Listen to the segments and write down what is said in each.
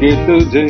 के तुझे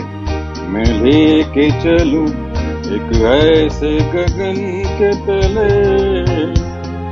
मैं लेके चलूँ एक ऐसे गगन के तले।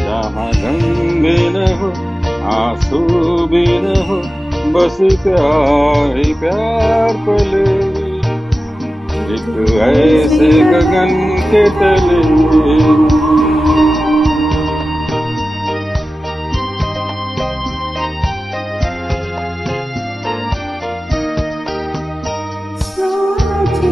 जहाँ गम भी न हो, आँसू भी न हो, बस प्यार ही प्यार पले। एक ऐसे गगन के तले।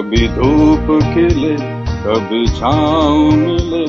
कभी धूप खिले, कभी छाँव मिले,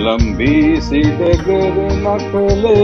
लंबी सी डगर न खले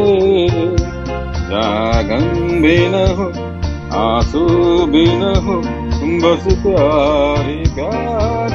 जहाँ गम भी न हो, आँसू भी न हो, बस प्यार प्यार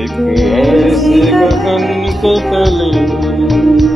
एक ऐसे गगन के तले।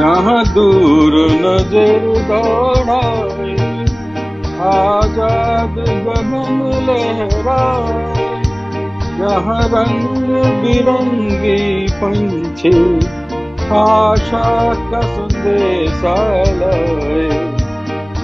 यहाँ दूर नजर आजाद गगन लहराए। यहाँ रंग बिरंगी पंछी आशा का संदेशा लाए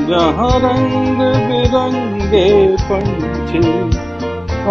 जहाँ रंग बिरंगे पंछी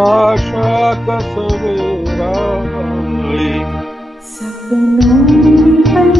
आशा का सवेरा सपनों में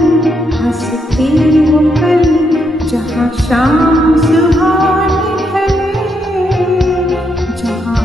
हंसती वो कली जहाँ शाम सुहानी ढले जहाँ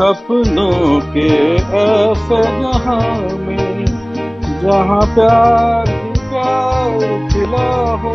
सपनों के ऐसे जहाँ में, जहाँ प्यार प्यार खिला हो,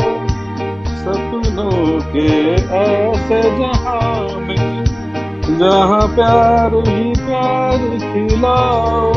सपनों के ऐसे जहाँ में, जहाँ प्यार ही प्यार खिलाओ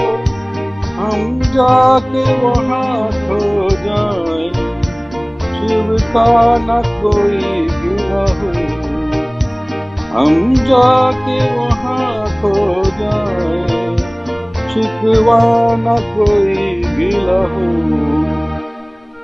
हम जाके वहाँ खो जाए, शिव का न कोई गिरा हम जाके वहाँ खो जाए, शिकवा न कोई गिला हो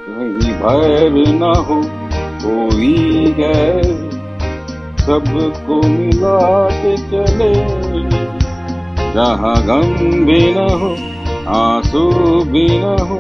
कहीं भैर न हो, कोई गैर। सबको मिला के चले, जहाँ गम भी न हो, आँसू भी न हो,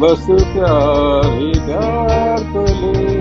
बस प्यार ही प्यार चले।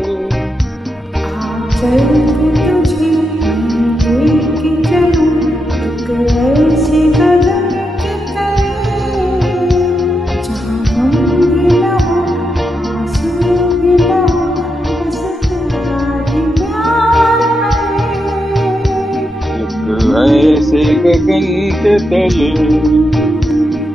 ऐसे गगन के तले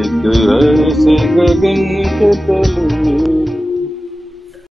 एक ऐसे गगन के तले